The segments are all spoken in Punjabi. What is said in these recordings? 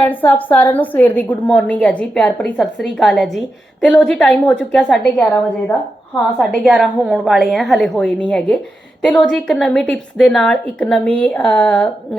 ਫਰੈਂਡਸ ਸਾਹਿਬ ਸਾਰਿਆਂ ਨੂੰ ਸਵੇਰ ਦੀ ਗੁੱਡ ਮਾਰਨਿੰਗ ਹੈ ਜੀ, ਪਿਆਰ ਭਰੀ ਸਤਿ ਸ੍ਰੀ ਅਕਾਲ ਹੈ ਜੀ। ਤੇ ਲੋ ਜੀ ਟਾਈਮ ਹੋ ਚੁੱਕਿਆ 11:30 ਵਜੇ ਦਾ। ਹਾਂ 11:30 ਹੋਣ ਵਾਲੇ ਆ ਹਲੇ ਹੋਏ ਨਹੀਂ ਹੈਗੇ। ਤੇ ਲੋ ਜੀ, ਇੱਕ ਨਵੀਂ ਟਿਪਸ ਦੇ ਨਾਲ ਇੱਕ ਨਵੀਂ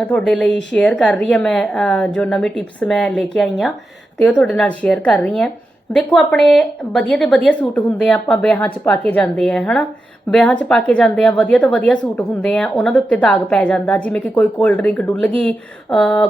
ਤੁਹਾਡੇ ਲਈ ਸ਼ੇਅਰ ਕਰ ਰਹੀ ਹਾਂ ਮੈਂ ਜੋ ਨਵੀਂ ਟਿਪਸ ਮੈਂ ਲੈ ਕੇ ਆਈ ਹਾਂ, ਤੇ ਉਹ ਤੁਹਾਡੇ ਨਾਲ ਸ਼ੇਅਰ ਕਰ ਰਹੀ ਹਾਂ। ਦੇਖੋ, ਆਪਣੇ ਵਧੀਆ ਤੇ ਵਧੀਆ ਸੂਟ ਹੁੰਦੇ ਆ, ਆਪਾਂ ਵਿਆਹਾਂ 'ਚ ਪਾ ਕੇ ਜਾਂਦੇ ਆ, ਹਨਾ? ਵਿਆਹਾਂ 'ਚ ਪਾ ਕੇ ਜਾਂਦੇ ਆ, ਵਧੀਆ ਤੋਂ ਵਧੀਆ ਸੂਟ ਹੁੰਦੇ ਆ, ਉਹਨਾਂ ਦੇ ਉੱਤੇ ਦਾਗ ਪੈ ਜਾਂਦਾ, ਜਿਵੇਂ ਕਿ ਕੋਈ ਕੋਲਡ ਡਰਿੰਕ ਡੁੱਲ ਗਈ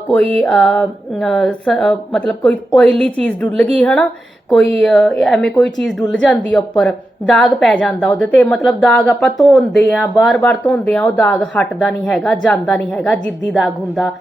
ਕੋਈ ਸ- ਮਤਲਬ ਕੋਈ ਆਇਲੀ ਚੀਜ਼ ਡੁੱਲ ਗਈ, ਹਨਾ? ਕੋਈ ਐਵੇਂ ਕੋਈ ਚੀਜ਼ ਡੁੱਲ ਜਾਂਦੀ ਆ ਉੱਪਰ, ਦਾਗ ਪੈ ਜਾਂਦਾ ਉਹਦੇ ਤੇ, ਮਤਲਬ ਦਾਗ ਆਪਾਂ ਧੋਂਦੇ ਆ, ਬਾਰ-ਬਾਰ ਧੋਂਦੇ ਆ, ਉਹ ਦਾਗ ਹਟਦਾ ਨਹੀਂ ਹੈਗਾ, ਜਾਂਦਾ ਨਹੀਂ ਹੈਗਾ, ਜਿੱਦੀ ਦਾਗ ਹੁੰਦਾ।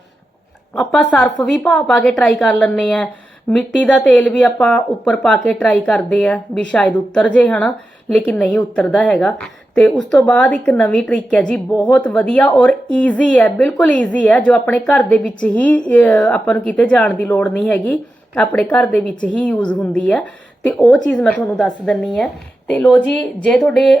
ਆਪਾਂ ਸਰਫ ਵੀ ਪਾ ਪਾ ਕੇ ਟਰਾਈ ਕਰ ਲੈਂਦੇ ਆ ਮਿੱਟੀ ਦਾ ਤੇਲ ਵੀ ਆਪਾਂ ਉੱਪਰ ਪਾ ਕੇ ਟਰਾਈ ਕਰਦੇ ਆ ਵੀ ਸ਼ਾਇਦ ਉਤਰ ਜੇ ਹਨਾ, ਲੇਕਿਨ ਨਹੀਂ ਉਤਰਦਾ ਹੈਗਾ। ਤੇ ਉਸ ਤੋਂ ਬਾਅਦ ਇੱਕ ਨਵੀਂ ਟ੍ਰਿਕ ਹੈ ਜੀ, ਬਹੁਤ ਵਧੀਆ ਔਰ ਈਜ਼ੀ ਹੈ, ਬਿਲਕੁਲ ਈਜ਼ੀ ਹੈ, ਜੋ ਆਪਣੇ ਘਰ ਦੇ ਵਿੱਚ ਹੀ ਆਪਾਂ ਨੂੰ ਕਿਤੇ ਜਾਣ ਦੀ ਲੋੜ ਨਹੀਂ ਹੈਗੀ। ਆਪਣੇ ਘਰ ਦੇ ਵਿੱਚ ਹੀ ਯੂਜ਼ ਹੁੰਦੀ ਹੈ। ਤੇ ਉਹ ਚੀਜ਼ ਮੈਂ ਤੁਹਾਨੂੰ ਦੱਸ ਦਿੰਨੀ ਹੈ। ਤੇ ਲੋ ਜੀ, ਜੇ ਤੁਹਾਡੇ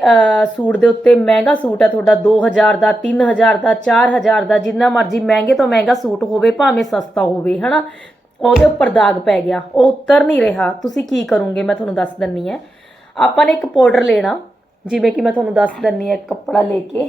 ਸੂਟ ਦੇ ਉੱਤੇ ਮਹਿੰਗਾ ਸੂਟ ਹੈ, ਤੁਹਾਡਾ 2000 ਦਾ 3000 ਦਾ 4000 ਦਾ, ਜਿੰਨਾ ਮਰਜ਼ੀ ਮਹਿੰਗੇ ਤੋਂ ਮਹਿੰਗਾ ਸੂਟ ਹੋਵੇ, ਭਾਵੇਂ ਸਸਤਾ ਹੋਵੇ, ਹਨਾ? ਉਹਦੇ ਉੱਪਰ ਦਾਗ ਪੈ ਗਿਆ, ਉਹ ਉਤਰ ਨਹੀਂ ਰਿਹਾ। ਤੁਸੀਂ ਕੀ ਕਰੋਗੇ? ਮੈਂ ਤੁਹਾਨੂੰ ਦੱਸ ਦਿੰਨੀ ਹੈ ਆਪਾਂ ਨੇ ਇੱਕ ਪਾਊਡਰ ਲੈਣਾ, ਜਿਵੇਂ ਕਿ ਮੈਂ ਤੁਹਾਨੂੰ ਦੱਸ ਦਿੰਨੀ ਹੈ ਕੱਪੜਾ ਲੈ ਕੇ,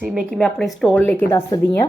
ਜਿਵੇਂ ਕਿ ਮੈਂ ਆਪਣੀ ਸਟੋਲ ਲੈ ਕੇ ਦੱਸਦੀ ਆ।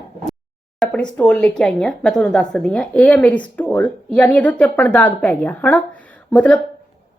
ਆਪਣੀ ਸਟੋਲ ਲੈ ਕੇ ਆਈ ਆ, ਮੈਂ ਤੁਹਾਨੂੰ ਦੱਸਦੀ ਆ। ਇਹ ਹੈ ਮੇਰੀ ਸਟੋਲ ਯਾਨੀ ਇਹਦੇ ਉੱਤੇ ਆਪਣਾ ਦਾਗ ਪੈ ਗਿਆ, ਹਨਾ? ਮਤਲਬ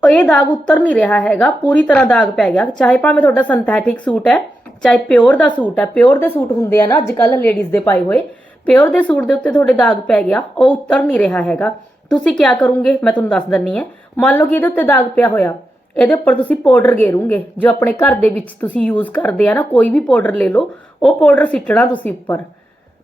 ਇਹ ਦਾਗ ਉਤਰ ਨਹੀਂ ਰਿਹਾ ਹੈਗਾ, ਪੂਰੀ ਤਰ੍ਹਾਂ ਦਾਗ ਪੈ ਗਿਆ। ਚਾਹੇ ਭਾਵੇਂ ਤੁਹਾਡਾ ਸਿੰਥੈਟਿਕ ਸੂਟ ਹੈ, ਚਾਹੇ ਪਿਓਰ ਦਾ ਸੂਟ ਹੈ ਪਿਓਰ ਦੇ ਸੂਟ ਹੁੰਦੇ ਆ ਨਾ, ਅੱਜ ਕੱਲ ਲੇਡੀਜ਼ ਦੇ ਪਾਏ ਹੋਏ। ਪਿਓਰ ਦੇ ਸੂਟ ਦੇ ਉੱਤੇ ਤੁਹਾਡੇ ਦਾਗ ਪੈ ਗਿਆ, ਉਹ ਉਤਰ ਨਹੀਂ ਰਿਹਾ ਹੈਗਾ। ਤੁਸੀਂ ਕੀ ਕਰੋਗੇ? ਮੈਂ ਤੁਹਾਨੂੰ ਦੱਸ ਦਿੰਨੀ ਹੈ ਮੰਨ ਲਓ ਕਿ ਇਹਦੇ ਉੱਤੇ ਦਾਗ ਪਿਆ ਹੋਇਆ। ਇਹਦੇ ਉੱਪਰ ਤੁਸੀਂ ਪਾਊਡਰ ਗੇਰੋਗੇ। ਜੋ ਆਪਣੇ ਘਰ ਦੇ ਵਿੱਚ ਤੁਸੀਂ ਯੂਜ਼ ਕਰਦੇ ਆ ਨਾ, ਕੋਈ ਵੀ ਪਾਊਡਰ ਲੈ ਲਓ, ਉਹ ਪਾਊਡਰ ਸਿੱਟਣਾ ਤੁਸੀਂ ਉੱਪਰ।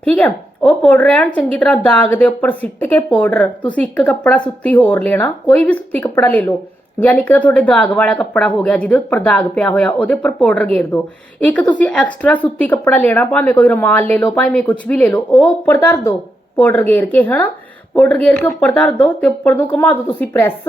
ਠੀਕ ਹੈ? ਉਹ ਪਾਊਡਰ ਐਨ ਚੰਗੀ ਤਰ੍ਹਾਂ ਦਾਗ ਦੇ ਉੱਪਰ ਸਿੱਟ ਕੇ ਪਾਊਡਰ, ਤੁਸੀਂ ਇੱਕ ਕੱਪੜਾ ਸੁੱਤੀ ਹੋਰ ਲੈਣਾ, ਕੋਈ ਵੀ ਸੁੱਤੀ ਕੱਪੜਾ ਲੈ ਲਓ। ਯਾਨੀ ਕਿ ਤੁਹਾਡੇ ਦਾਗ ਵਾਲਾ ਕੱਪੜਾ ਹੋ ਗਿਆ, ਜਿਹਦੇ ਉੱਪਰ ਦਾਗ ਪਿਆ ਹੋਇਆ, ਉਹਦੇ ਉੱਪਰ ਪਾਊਡਰ ਗੇਰ ਦਿਓ। ਇੱਕ ਤੁਸੀਂ ਐਕਸਟਰਾ ਸੁੱਤੀ ਕੱਪੜਾ ਲੈਣਾ, ਭਾਵੇਂ ਕੋਈ ਰੁਮਾਲ ਲੈ ਲਓ, ਭਾਵੇਂ ਕੁਝ ਵੀ ਲੈ ਲਓ, ਉਹ ਉੱਪਰ ਧਰ ਦਿਓ, ਪਾਊਡਰ ਗੇਰ ਕੇ, ਹਨਾ? ਪਾਊਡਰ ਗੇਰ ਕੇ ਉੱਪਰ ਧਰ ਦਿਓ ਤੇ ਉੱਪਰ ਨੂੰ ਘੁਮਾ ਦਿਓ ਤੁਸੀਂ ਪ੍ਰੈਸ।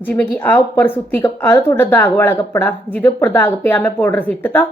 ਜਿਵੇਂ ਕਿ ਆ ਉੱਪਰ ਸੁੱਤੀ ਕੱਪ, ਆਹ ਤੁਹਾਡਾ ਦਾਗ ਵਾਲਾ ਕੱਪੜਾ, ਜਿਹਦੇ ਉੱਪਰ ਦਾਗ ਪਿਆ ਮੈਂ ਪਾਊਡਰ ਸਿੱਟਤਾ,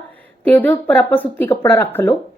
ਤੇ ਉਹਦੇ ਉੱਪਰ ਆਪਾਂ ਸੁੱਤੀ ਕੱਪੜਾ ਰੱਖ ਲਓ।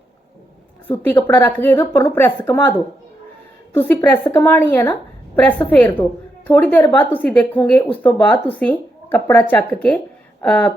ਸੁੱਤੀ ਕੱਪੜਾ ਰੱਖ ਕੇ ਇਹਦੇ ਉੱਪਰ ਨੂੰ ਪ੍ਰੈਸ ਘੁਮਾ ਦਿਓ। ਤੁਸੀਂ ਪ੍ਰੈਸ ਘਮਾਣੀ ਹੈ ਨਾ, ਪ੍ਰੈਸ ਫੇਰ ਦਿਓ। ਥੋੜੀ ਦੇਰ ਬਾਅਦ ਤੁਸੀਂ ਦੇਖੋਗੇ, ਉਸ ਤੋਂ ਬਾਅਦ ਤੁਸੀਂ ਕੱਪੜਾ ਚੱਕ ਕੇ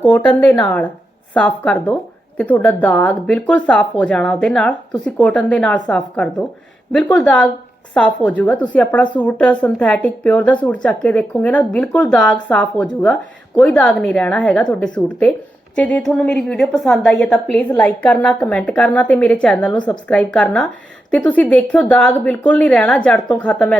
ਕੋਟਨ ਦੇ ਨਾਲ ਸਾਫ਼ ਕਰ ਦਿਓ ਤੇ ਤੁਹਾਡਾ ਦਾਗ ਬਿਲਕੁਲ ਸਾਫ਼ ਹੋ ਜਾਣਾ ਉਹਦੇ ਨਾਲ। ਤੁਸੀਂ ਕੋਟਨ ਦੇ ਨਾਲ ਸਾਫ਼ ਕਰ ਦਿਓ। ਬਿਲਕੁਲ ਦਾਗ ਸਾਫ਼ ਹੋ ਜਾਊਗਾ। ਤੁਸੀਂ ਆਪਣਾ ਸੂਟ ਸਿੰਥੈਟਿਕ ਪਿਓਰ ਦਾ ਸੂਟ ਚੱਕ ਕੇ ਦੇਖੋਗੇ ਨਾ, ਬਿਲਕੁਲ ਦਾਗ ਸਾਫ਼ ਹੋ ਜਾਊਗਾ। ਕੋਈ ਦਾਗ ਨਹੀਂ ਰਹਿਣਾ ਹੈਗਾ ਤੁਹਾਡੇ ਸੂਟ ਤੇ। ਤੇ ਜੇ ਤੁਹਾਨੂੰ ਮੇਰੀ ਵੀਡੀਓ ਪਸੰਦ ਆਈ ਹੈ ਤਾਂ ਪਲੀਜ਼ ਲਾਈਕ ਕਰਨਾ ਕਮੈਂਟ ਕਰਨਾ ਤੇ ਮੇਰੇ ਚੈਨਲ ਨੂੰ ਸਬਸਕ੍ਰਾਈਬ ਕਰਨਾ। ਤੇ ਤੁਸੀਂ ਦੇਖਿਓ, ਦਾਗ ਬਿਲਕੁਲ ਨਹੀਂ ਰਹਿਣਾ ਜੜ ਤੋਂ ਖਤਮ ਹੈ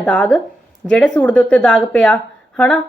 ਦਾਗ। ਜਿਹੜੇ ਸੂਟ ਦੇ ਉੱਤੇ ਦਾਗ ਪਿਆ, ਹਨਾ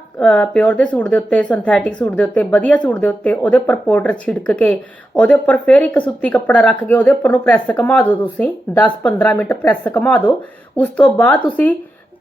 ਪਿਓਰ ਦੇ ਸੂਟ ਦੇ ਉੱਤੇ ਸਿੰਥੈਟਿਕ ਸੂਟ ਦੇ ਉੱਤੇ, ਵਧੀਆ ਸੂਟ ਦੇ ਉੱਤੇ, ਉਹਦੇ ਉੱਪਰ ਪਾਊਡਰ ਛਿੜਕ ਕੇ, ਉਹਦੇ ਉੱਪਰ ਫਿਰ ਇੱਕ ਸੁੱਤੀ ਕੱਪੜਾ ਰੱਖ ਕੇ ਉਹਦੇ ਉੱਪਰ ਨੂੰ ਪ੍ਰੈਸ ਘੁਮਾ ਦਿਓ ਤੁਸੀਂ 10-15 ਮਿੰਟ ਪ੍ਰੈਸ ਘੁਮਾ ਦਿਓ। ਉਸ ਤੋਂ ਬਾਅਦ ਤੁਸੀਂ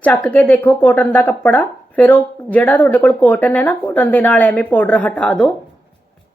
ਚੱਕ ਕੇ ਦੇਖੋ ਕੋਟਨ ਦਾ ਕੱਪੜਾ, ਫਿਰ ਉਹ ਜਿਹੜਾ ਤੁਹਾਡੇ ਕੋਲ ਕੋਟਨ ਹੈ ਨਾ ਕੋਟਨ ਦੇ ਨਾਲ ਐਵੇਂ ਪਾਊਡਰ ਹਟਾ ਦਿਓ।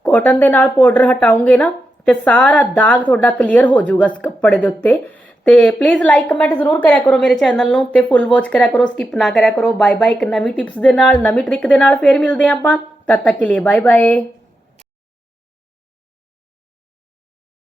ਕੋਟਨ ਦੇ ਨਾਲ ਪਾਊਡਰ ਹਟਾਉਂਗੇ ਨਾ, ਤੇ ਸਾਰਾ ਦਾਗ ਤੁਹਾਡਾ ਕਲੀਅਰ ਹੋ ਜਾਊਗਾ ਇਸ ਕੱਪੜੇ ਦੇ ਉੱਤੇ। ਤੇ ਪਲੀਜ਼ ਲਾਈਕ ਕਮੈਂਟ ਜ਼ਰੂਰ ਕਰਿਆ ਕਰੋ ਮੇਰੇ ਚੈਨਲ ਨੂੰ ਤੇ ਫੁੱਲ ਵਾਚ ਕਰਿਆ ਕਰੋ ਸਕਿਪ ਨਾ ਕਰਿਆ ਕਰੋ। ਬਾਏ ਬਾਏ ਇੱਕ ਨਵੀਂ ਟਿਪਸ ਦੇ ਨਾਲ, ਨਵੀਂ ਟ੍ਰਿਕ ਦੇ ਨਾਲ ਫੇਰ ਮਿਲਦੇ ਹਾਂ ਆਪਾਂ। ਤਦ ਤੱਕ ਕੇ ਲਈ ਬਾਏ ਬਾਏ